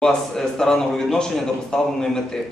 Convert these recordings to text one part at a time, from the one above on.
у вас е, старанного відношення до поставленої мети.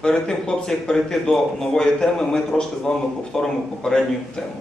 Перед тим, хлопці, як перейти до нової теми, ми трошки з вами повторимо попередню тему.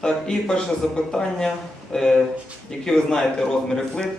Так, і перше запитання, е, які ви знаєте розміри плит,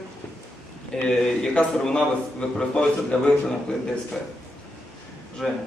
е, яка сировина використовується для виготовлення плит ДСП? Женя.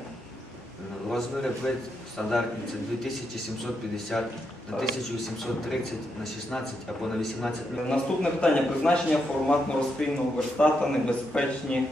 Розміри плит стандартні це 2750 на 1830 на 16 або на 18 мм. Наступне питання призначення форматно-розпільного верстата, небезпечні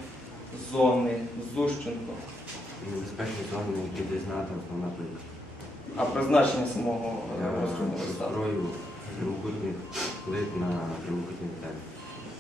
зони. Зущенко. Небезпечні зони, які десь знати основна плитка. А призначення самого е, Я розпільного верстату. розстрою прямокутних плит на прямокутні деталі.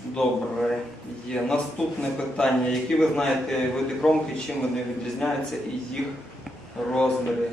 Добре, є. Наступне питання. Які ви знаєте види кромки, чим вони відрізняються і їх розміри?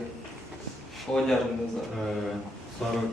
Холодяжний назад. Е, 40,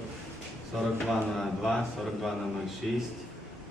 42 на 2, 42 на 0,6,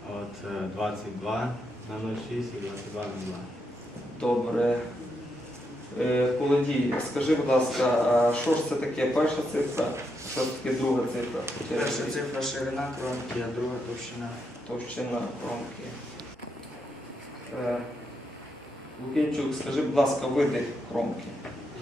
от е, 22 на 0,6 і 22 на 2. Добре. Е, Колодій, скажи, будь ласка, а що ж це таке перша цифра, що ж таке друга цифра? Перша цифра ширина кромки, а друга товщина. Товщина кромки. Е, Лукінчук, скажи, будь ласка, види кромки,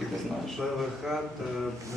які ти знаєш. ПВХ та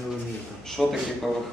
меломіта. Що таке ПВХ?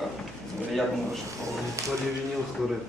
Взагалі, Як воно розшифровується? Полівініл хлорид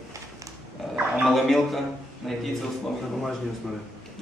Е, А маломілка, на якій це основі? на домашній основі.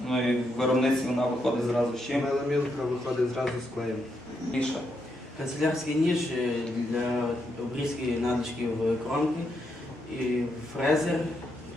Ну і в виробництві вона виходить зразу з чим? Меломілка виходить зразу з клеєм. Міша. Канцелярський ніж е, для обрізки надлишків кромки і фрезер,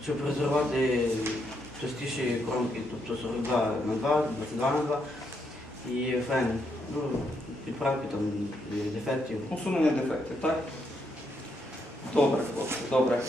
щоб розірвати товстіші кромки, тобто 42 на 2, 22 на 2 і фен, ну, підправки там е, дефектів. Усунення дефектів, так? Добре, хлопці, добре.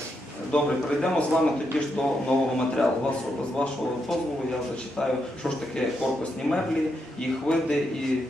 Добре, перейдемо з вами тоді ж до нового матеріалу. Вас, з вашого дозволу я зачитаю, що ж таке корпусні меблі, їх види і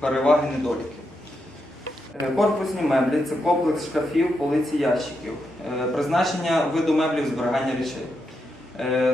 переваги недоліки. Е, Корпусні меблі це комплекс шкафів, полиць і ящиків. Е, Призначення виду меблів зберігання речей.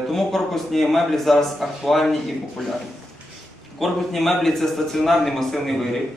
Тому корпусні меблі зараз актуальні і популярні. Корпусні меблі це стаціонарний масивний виріб,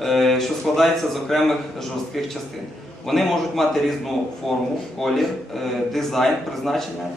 е, що складається з окремих жорстких частин. Вони можуть мати різну форму, колір, е, дизайн, призначення.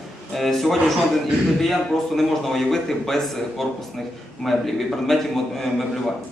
Е, Сьогодні жоден інтер'єр просто не можна уявити без корпусних меблів і предметів меблювання.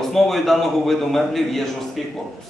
Основою даного виду меблів є жорсткий корпус.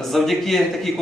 Завдяки такій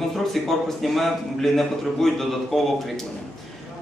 конструкції корпусні меблі не потребують додаткового кріплення.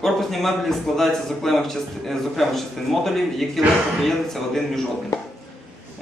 Корпусні меблі складаються з окремих частин, з окремих частин модулів, які легко поєднуються один між одним.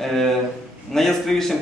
Е, Найяскравішими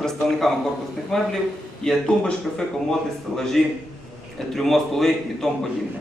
представниками корпусних меблів є тумби, шкафи, комоди, стелажі, е, трюмо, столи і тому подібне.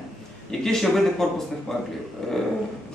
Які ще види корпусних меблів? Е,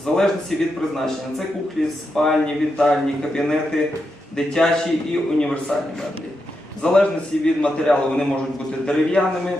В залежності від призначення це кухлі, спальні, вітальні, кабінети, дитячі і універсальні меблі. В залежності від матеріалу вони можуть бути дерев'яними,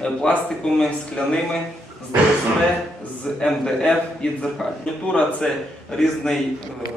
е, пластиковими, скляними, з ДСП, з МДФ і дзеркаль. Фурнітура це різний, е,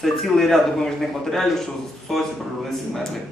це цілий ряд допоміжних матеріалів, що застосовуються при виробництві меблів.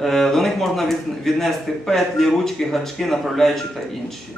Е, До них можна віднести петлі, ручки, гачки, направляючі та інші,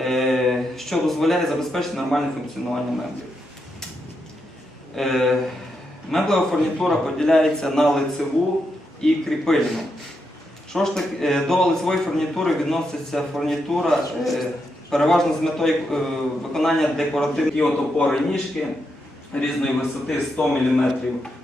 Е, що дозволяє забезпечити нормальне функціонування меблів. Меблева фурнітура поділяється на лицеву і кріпильну. Що ж таке, е, до лицевої фурнітури відноситься фурнітура е, переважно з метою е, виконання декоративних от опори ніжки різної висоти 100 мм,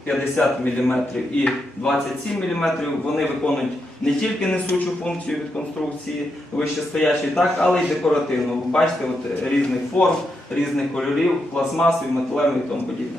50 мм і 27 мм. Вони виконують не тільки несучу функцію від конструкції вищестоячої, так, але й декоративну. Ви бачите, от різних форм, різних кольорів, пластмасові, металеві і тому подібне.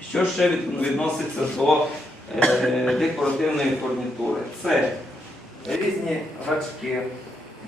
Що ще відноситься до е, декоративної фурнітури? Це різні гачки,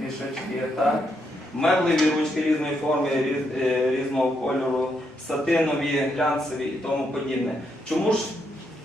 мішачки, так? меблеві ручки різної форми, різ- е, різного кольору, сатинові, глянцеві і тому подібне. Чому ж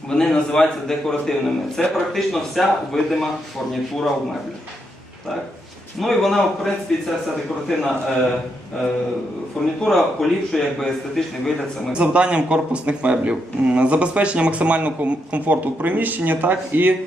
вони називаються декоративними? Це практично вся видима фурнітура в меблях. Так? Ну і вона, в принципі, ця вся декоративна е, е, фурнітура поліпшує якби, естетичний вигляд самих. Завданням корпусних меблів. Забезпечення максимального комфорту в приміщенні, так і е,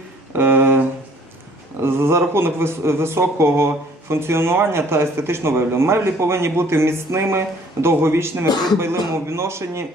за рахунок високого функціонування та естетичного вигляду. Меблі повинні бути міцними, довговічними, при дбайливому відношенні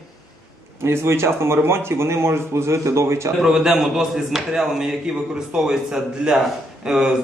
і своєчасному ремонті вони можуть служити довгий час. Ми проведемо дослід з матеріалами, які використовуються для е, е,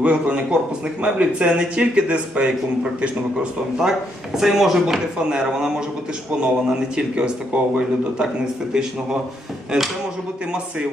виготовлення корпусних меблів. Це не тільки ДСП, яку ми практично використовуємо. Так? Це і може бути фанера, вона може бути шпонована, не тільки ось такого вигляду, так не естетичного. Е, Це може бути масив,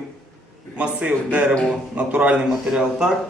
масив, дерево, натуральний матеріал. Так?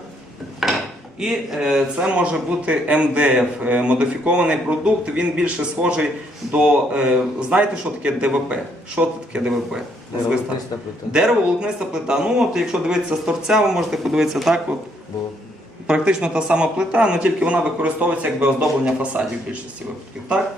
І е, це може бути МДФ, е, модифікований продукт. Він більше схожий до. Е, знаєте, що таке ДВП? Що це таке ДВП? Так. Волокниста плита. Дерево, волокниста плита. Ну от якщо дивитися з торця, ви можете подивитися так. От, Бо практично та сама плита, але тільки вона використовується як би оздоблення фасадів в більшості випадків. Так?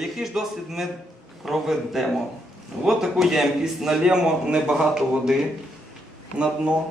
Який ж дослід ми проведемо? Ось таку ємкість, нальємо небагато води на дно.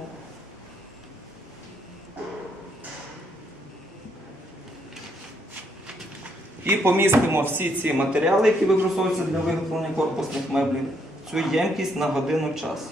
І помістимо всі ці матеріали, які використовуються для виготовлення корпусних меблів, цю ємкість на годину часу.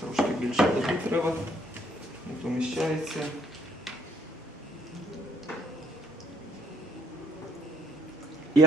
Трошки більше води треба, не поміщається.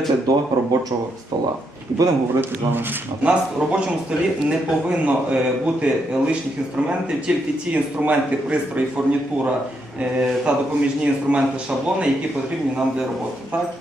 Це до робочого стола. І будемо говорити з вами. У нас в робочому столі не повинно е, бути лишніх інструментів, тільки ті інструменти, пристрої, фурнітура е, та допоміжні інструменти шаблони, які потрібні нам для роботи. Так?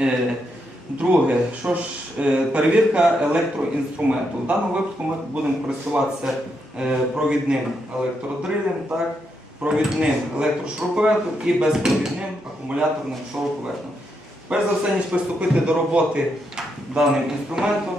Е, Друге, що ж, перевірка електроінструменту. В даному випадку ми будемо користуватися провідним електродрилем, так, провідним електрошуруповертом і безпровідним акумуляторним шуруповертом. Перш за все, ніж приступити до роботи даним інструментом,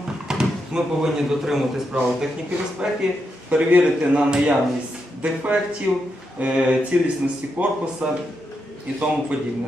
ми повинні дотримуватись правил техніки безпеки, перевірити на наявність дефектів, е, цілісності корпуса і тому подібне.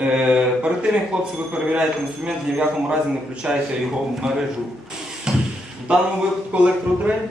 Е, Перед тим, як хлопці, ви перевіряєте інструмент, ні в якому разі не включаєте його в мережу. В даному випадку електродрель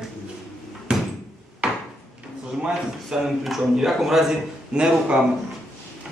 зажимається спеціальним ключом. Ні в якому разі не руками.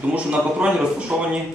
Тому що на патроні розташовані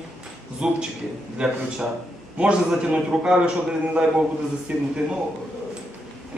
зубчики для ключа. Можна затягнути рукав, якщо не дай Бог буде застібнути, ну,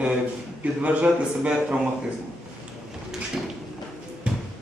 е, підвержете себе травматизму.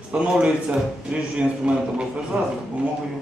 Встановлюється ріжучий інструмент або фреза за допомогою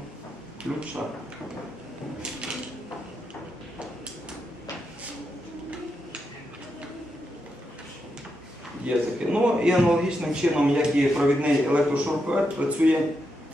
ключа. Є таке. Ну і аналогічним чином, як і провідний електрошуруповерт, працює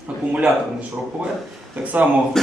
акумуляторний шуруповерт. Так само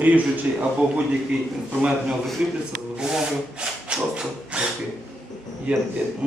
ріжучий або будь-який інструмент в нього закріплюється за допомогою просто руки. Є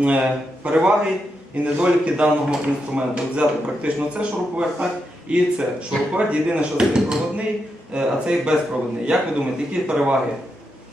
е, переваги і недоліки даного інструменту. Взяти практично це шуруповерт, так і це шуруповерт. Єдине, що цей проводний, е, а цей безпроводний. Як ви думаєте, які переваги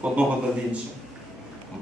одного над іншим?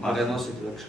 переносить легше.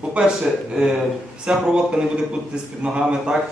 По-перше, е, вся проводка не буде путатись під ногами. Так?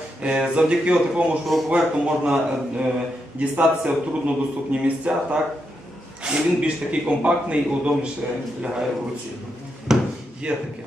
Завдяки такому шуруповерту можна дістатися в труднодоступні місця. Так? І він більш такий компактний і удобніше лягає в руці. Є таке.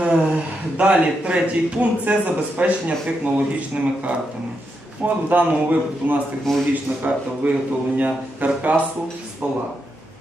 Е, Далі, третій пункт це забезпечення технологічними картами. От в даному випадку у нас технологічна карта виготовлення каркасу стола.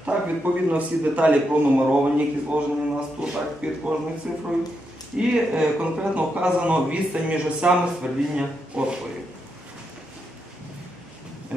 Так, відповідно, всі деталі пронумеровані, які зложені у нас тут так, під кожною цифрою. І е, конкретно вказано відстань між осями сверління отворів.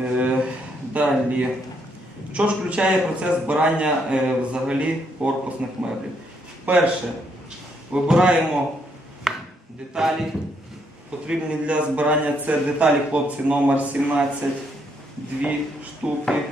Е, далі. Що ж включає процес збирання е, взагалі корпусних меблів? Перше, вибираємо деталі, потрібні для збирання. Це деталі хлопці номер 17, дві штуки.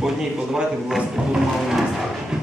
По одній подавайте, будь ласка, тут мало місця.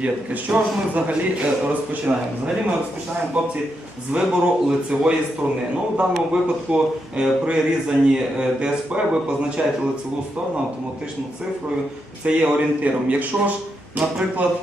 Є таке. Що ж ми взагалі е, розпочинаємо? Взагалі ми розпочинаємо, хлопці, з вибору лицевої сторони. Ну, в даному випадку е, при різанні е, ДСП ви позначаєте лицеву сторону автоматично цифрою. Це є орієнтиром. Якщо ж, наприклад,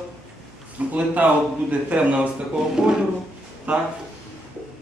плита буде темна ось такого кольору, так,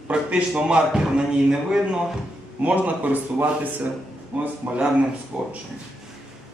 практично маркер на ній не видно, можна користуватися ось малярним скотчем.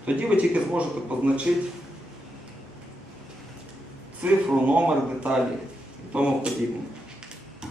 Тоді ви тільки зможете позначити цифру, номер деталі і тому подібне.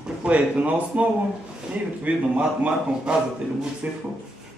Приклеїти на основу і відповідно марком вказати любу цифру,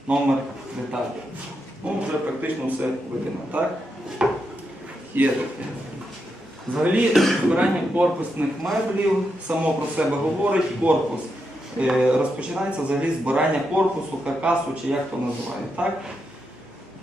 номер деталі. Ну, вже практично все видно, так? Є. Взагалі, збирання корпусних меблів само про себе говорить. Корпус е, розпочинається взагалі збирання корпусу, каркасу чи як то називає. Так?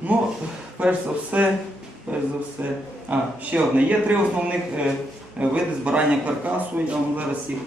Ну, перш за все, перш за все. А, ще одне. Є три основних е, е, види збирання каркасу. Я вам зараз їх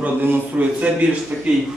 продемонструю. Це більш такий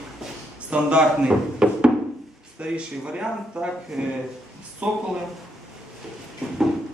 стандартний старіший варіант, так, е, з цоколем.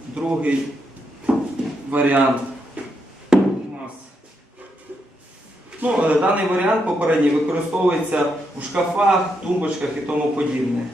Другий варіант у нас. Ну, даний варіант попередній використовується у шкафах, тумбочках і тому подібне.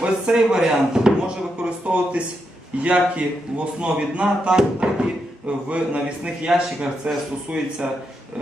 Ось цей варіант може використовуватись як і в основі дна, так, і в навісних ящиках. Це стосується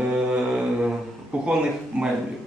е, кухонних меблів.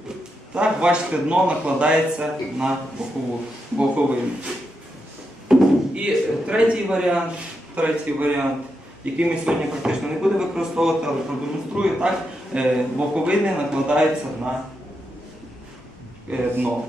Так, бачите, дно накладається на бокову, боковину. І третій варіант, третій варіант, який ми сьогодні практично не будемо використовувати, але продемонструю, так, е, боковини накладаються на е, дно.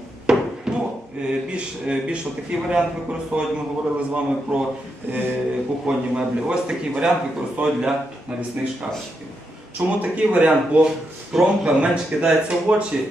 Е, більш, е, більш такий варіант використовують, ми говорили з вами про е, кухонні меблі. Ось такий варіант використовують для навісних шкафчиків. Чому такий варіант? Бо кромка менш кидається в очі.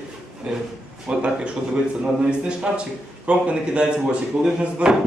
Отак, якщо дивитися на навісний шкафчик, кромка не кидається в очі. Коли вже зберемо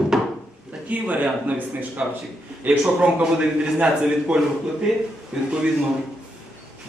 такий варіант навісний шкафчик, і якщо кромка буде відрізнятися від кольору плити, відповідно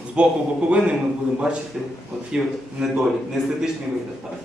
з боку боковини ми будемо бачити такі от недолі, неестетичний вигляд.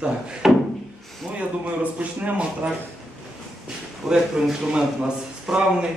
Так? Ну я думаю, розпочнемо. Так. Електроінструмент у нас справний.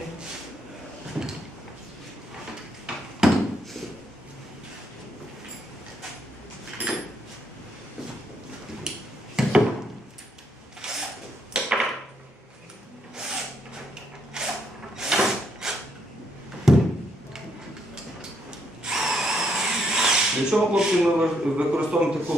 Для чого, хлопці, ми ви- використовуємо таку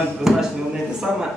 вроді інструмент призначений одне те саме,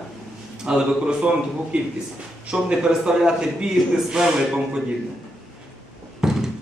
але використовуємо таку кількість, щоб не переставляти біти, сверли і тому подібне.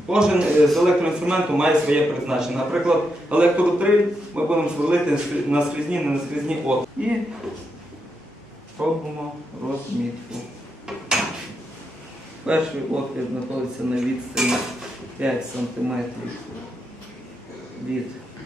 Кожен е, з електроінструменту має своє призначення. Наприклад, електродриль ми будемо сверлити на скрізні, не на скрізні от. І робимо розмітку. Перший отвір знаходиться на відстані 5 см від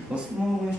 основи.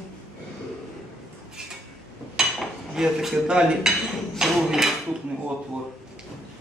Є таке далі. Другий наступний отвор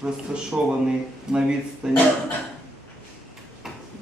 розташований на відстані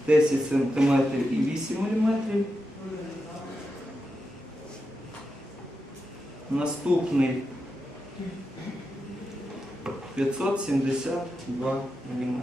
10 см і 8 мм. Наступний 572 мм.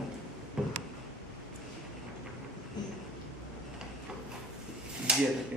Є таке.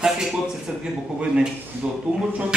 Так як хлопці, це дві боковини до тумбочок,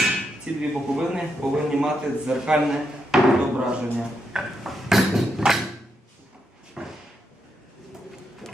ці дві боковини повинні мати дзеркальне відображення.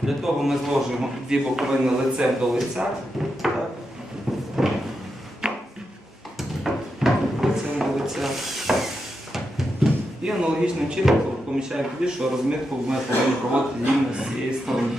Для того ми зложимо дві боковини лицем до лиця. Лицем до лиця. І аналогічним чином помічаємо тоді, що розмітку ми повинні проводити рівно з цієї сторони.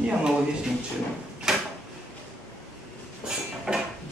І аналогічним чином.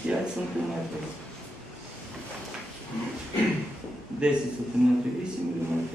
5 см. 10 см 8 мм.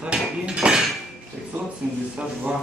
Так і 572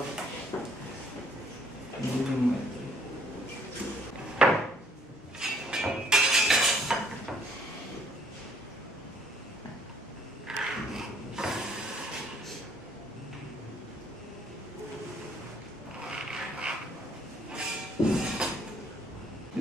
мм.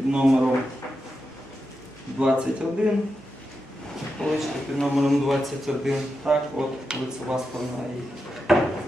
Номером 21. Поличка під номером 21. Так, от лицева сторона їх.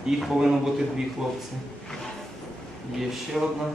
Їх повинно бути дві хлопці. Є ще одна.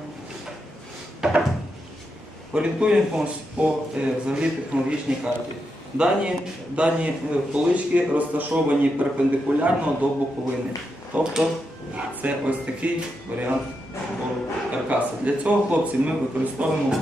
Орієнтуємося по е, взагалі технологічній карті. Дані, дані е, полички розташовані перпендикулярно до боковини. Тобто це ось такий варіант збору каркаса. Для цього, хлопці, ми використовуємо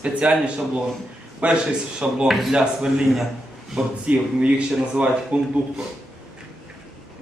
спеціальні шаблони. Перший шаблон для сверління борців, їх ще називають кондуктор.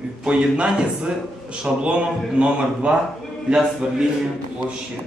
В поєднанні з шаблоном номер 2 для сверління площин.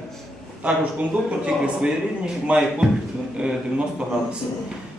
Також кондуктор, тільки своєрідний, має кут е, 90 градусів.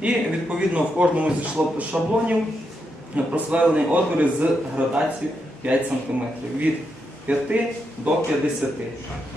І відповідно в кожному зі шаблонів просверлені отвори з градацією 5 см від 5 до 50.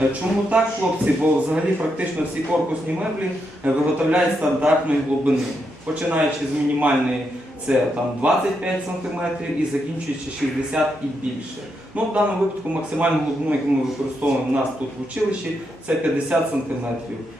Е, Чому так, хлопці? Бо взагалі практично всі корпусні меблі е, виготовляють стандартної глибини, починаючи з мінімальної це там 25 см і закінчуючи 60 і більше. Ну, в даному випадку максимальну глибину, яку ми використовуємо в нас тут в училищі, це 50 см.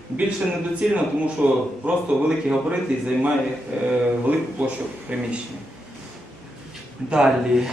Більше недоцільно, тому що просто великі габарити і займає е, велику площу приміщення. Далі,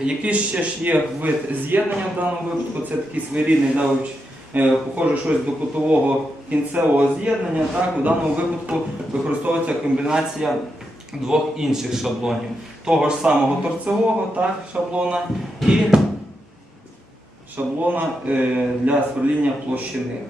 який ще ж є вид з'єднання в даному випадку? Це такий своєрідний давич, е, похоже щось до кутового кінцевого з'єднання. Так, в даному випадку використовується комбінація двох інших шаблонів. Того ж самого торцевого так, шаблона і шаблона е, для сверління площини.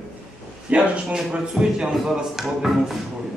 Як же ж вони працюють, я вам зараз продемонструю.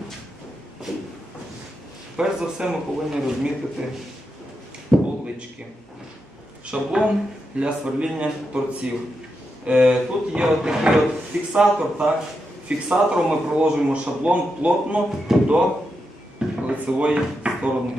Перш за все ми повинні розмітити полички. Шаблон для сверління торців. Е, Тут є такий фіксатор. Так? Фіксатором ми проложуємо шаблон плотно до лицевої сторони.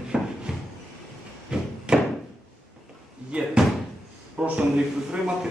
Є. Прошу Андрій притримати.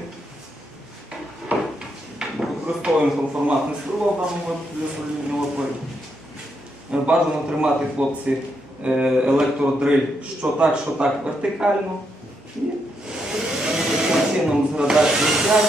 Використовуємо конформатне сверло в даному для сверління отворів. Е, Бажано тримати хлопці електродриль що так, що так вертикально. І з градацією 5.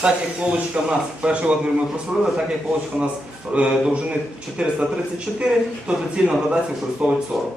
Так як полочка в нас, перший отвір ми просверлили, так як полочка у нас е, довжини 434, то доцільно градацію використовують 40.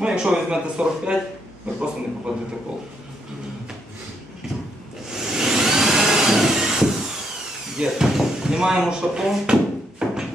Ну, якщо ви візьмете 45, ви просто не попадете в полку. Знімаємо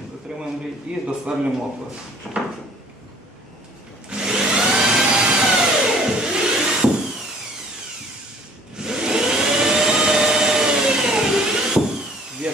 притримуємо Андрій, і досверлюємо отвор. Є.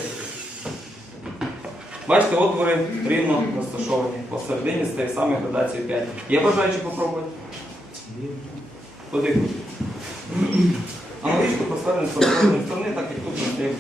Бачите, отвори рівно розташовані посередині з тією самою градацією 5. Є бажаючі попробувати? Подивіться. Аналогічно посередині з протилежної сторони, так як тут на цей.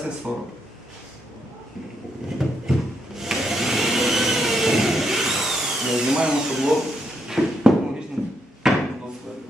Градація 40. Е, Знімаємо шаблон. Аналогічно до сфери.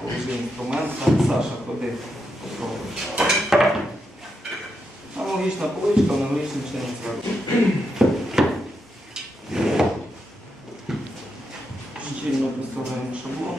Положи інструмент. Так, Саша, ходи. Попробуй. Аналогічна поличка, аналогічним чином зверху. Щільно представляємо шаблон.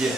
Є.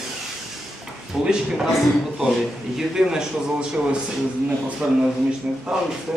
Полички в нас готові. Єдине, що залишилось з непросвельної заміщеної деталі, це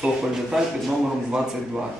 софоль деталь під номером 22.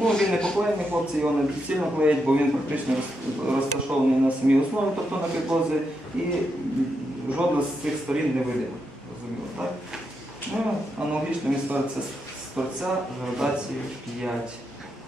Ну, він не поклеєний, хлопці його не доцільно клеять, бо він практично розташований на самій основі, тобто на підлозі, і жодна з цих сторін не видима. Розуміло, так? Ну, аналогічно він ставиться з торця градацією 5.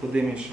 Куди Міша?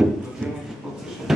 Отримайте, хлопці, ще.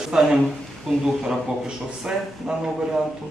Останнім кондуктора поки що все даного варіанту.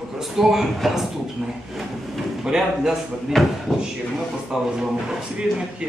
Використовуємо наступний варіант для сверління площин. Ми поставили з вами випадку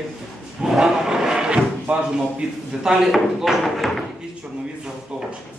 бажано під деталі підложувати якісь чорнові заготовочки.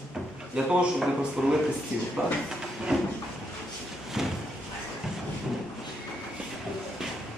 Для того, щоб не прострелити стіл. Так?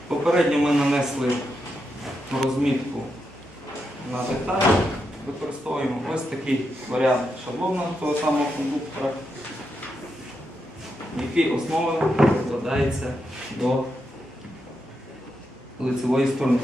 Попередньо ми нанесли розмітку на деталі. Використовуємо ось такий варіант шаблона того самого кондуктора, який основою прикладається до лицевої сторони.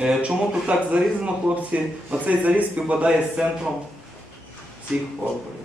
Е, Чому тут так зарізано, хлопці? Оцей заріз співпадає з центром цих отворів.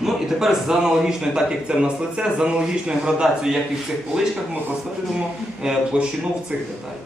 Ну і тепер з аналогічною, так як це в нас лице, з аналогічною градацією, як і в цих поличках, ми прослідуємо е, площину в цих деталях.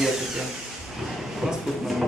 Є таке. Наступне.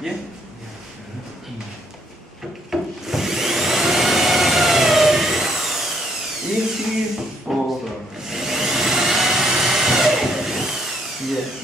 Є?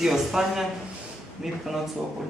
І остання мітка на цоколь.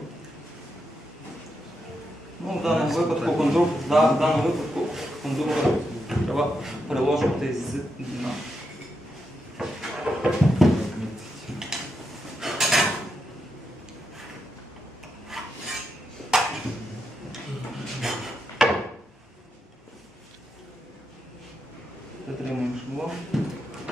Ну, в даному випадку кондуктор, да, треба приложити з дна. Затримуємо шмло.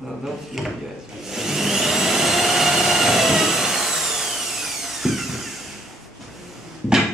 Задав і п'ять.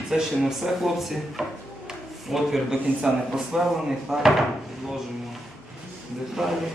Це ще не все, хлопці. Отвір до кінця не просверлений, так, підложимо деталі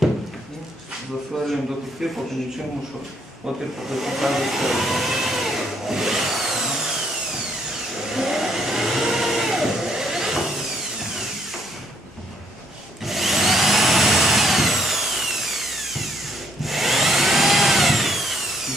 і засверлюємо до тих пір, поки чуємо, що отвір засверлений.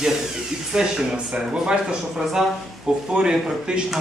Є таке. І це ще не все. Ви бачите, що фреза повторює практично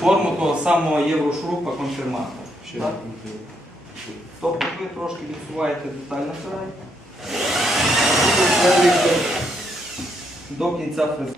форму того самого єврошурупа конфірматора. Так. Тобто ви трошки відсуваєте деталь на край до кінця фрези.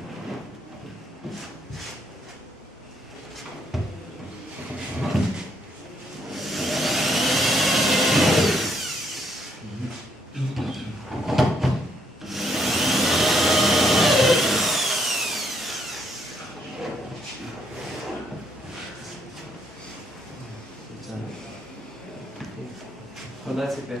Складається 5.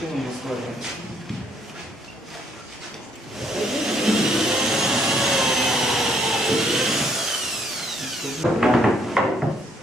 Чином розкладаємо.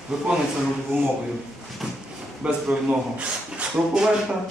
Виконується за допомогою безпровідного строковерта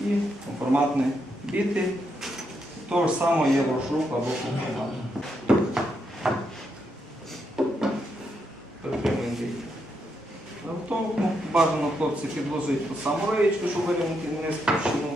і форматної біти того ж самого єврошруп або кухня. Притримуємо бійки. Готовку. Бажано хлопці підложити ту саму реєчку, щоб вирівняти вниз товщину.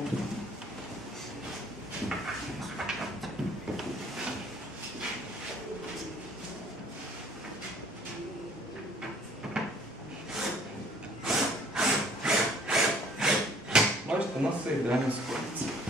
Бачите, у нас все ідеально сходиться.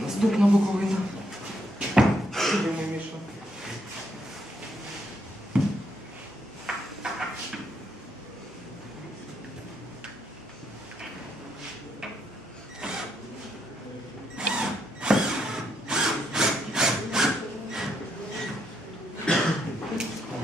Наступна боковина. Любимий Міша.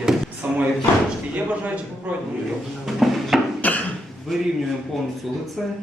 Є. Самої фішечки є бажаючі попробувати? Вирівнюємо повністю лице.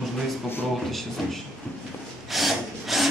Можливість спробувати ще зручно.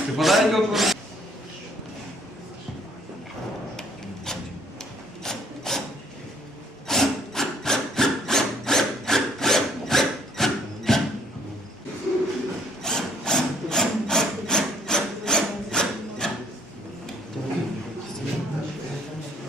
Припадаєте отвори?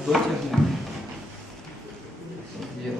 Дотягни. Є.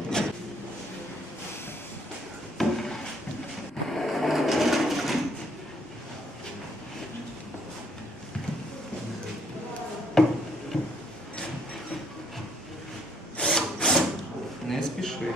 простіше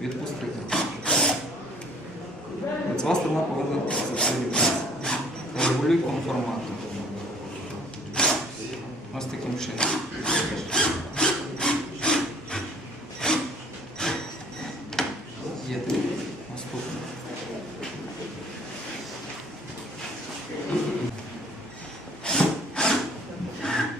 відпустити. Лицева сторона повинна заповнюватися. Регулюй конформату. Ось таким чином. Є таке. Наступне.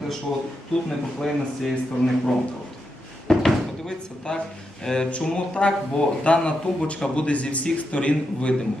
Те, що от тут не поклеєна з цієї сторони кромка. От. Подивіться так. Е, Чому так? Бо дана тумбочка буде зі всіх сторін видимою.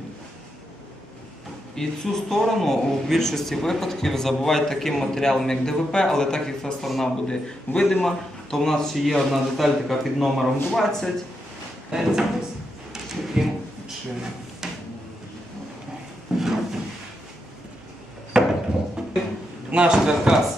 І цю сторону у більшості випадків забувають таким матеріалом, як ДВП, але так як ця сторона буде видима, то в нас ще є одна деталь така під номером 20. Ельцинес. Таким чином. Наш каркас.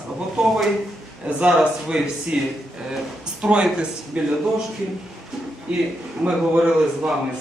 Зараз ви всі е, строїтесь біля дошки. І ми говорили з вами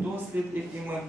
дослід, який ми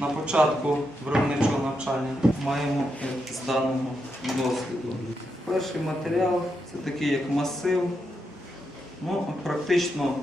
на початку виробничого навчання маємо з даного досвіду. Перший матеріал це такий як масив. Ну, практично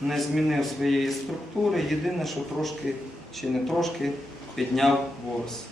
не змінив своєї структури. Єдине, що трошки чи не трошки підняв ворс.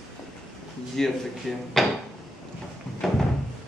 Є таке.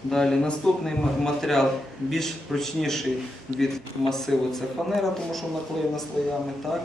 Далі наступний матеріал більш прочніший від масиву це фанера, тому що наклеєна слоями. Так?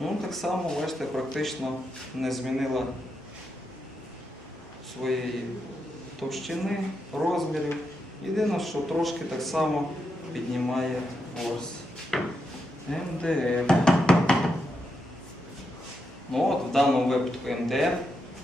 Ну, так само, бачите, практично не змінила своєї товщини, розмірів. Єдине, що трошки так само піднімає ворс. МДФ. Ну от в даному випадку МДФ,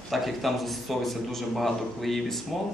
так як там застосовується дуже багато клеїв і смол,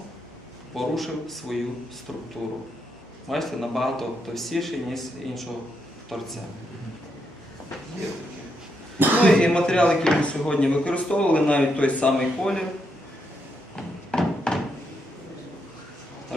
порушив свою структуру. Бачите, набагато товстіший, ніж іншого торця. Ну і матеріал, який ми сьогодні використовували, навіть той самий колір.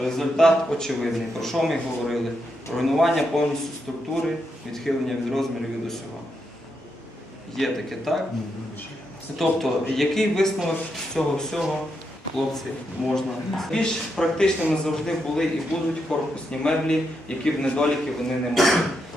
Результат очевидний. Про що ми говорили? Руйнування повністю структури, відхилення від розмірів від усього. Є таке, так? Тобто, який висновок з цього всього, хлопці, можна? Більш практичними завжди були і будуть корпусні меблі, які б недоліки вони не мали.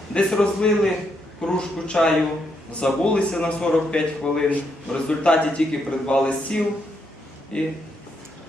Десь розлили кружку чаю, забулися на 45 хвилин, в результаті тільки придбали стіл і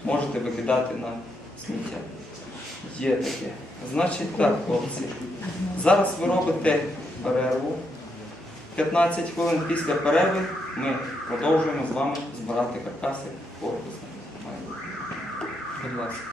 можете викидати на сміття. Є таке. Значить так, хлопці. Зараз ви робите перерву. 15 хвилин після перерви ми продовжуємо з вами збирати каркаси корпусних. Будь ласка.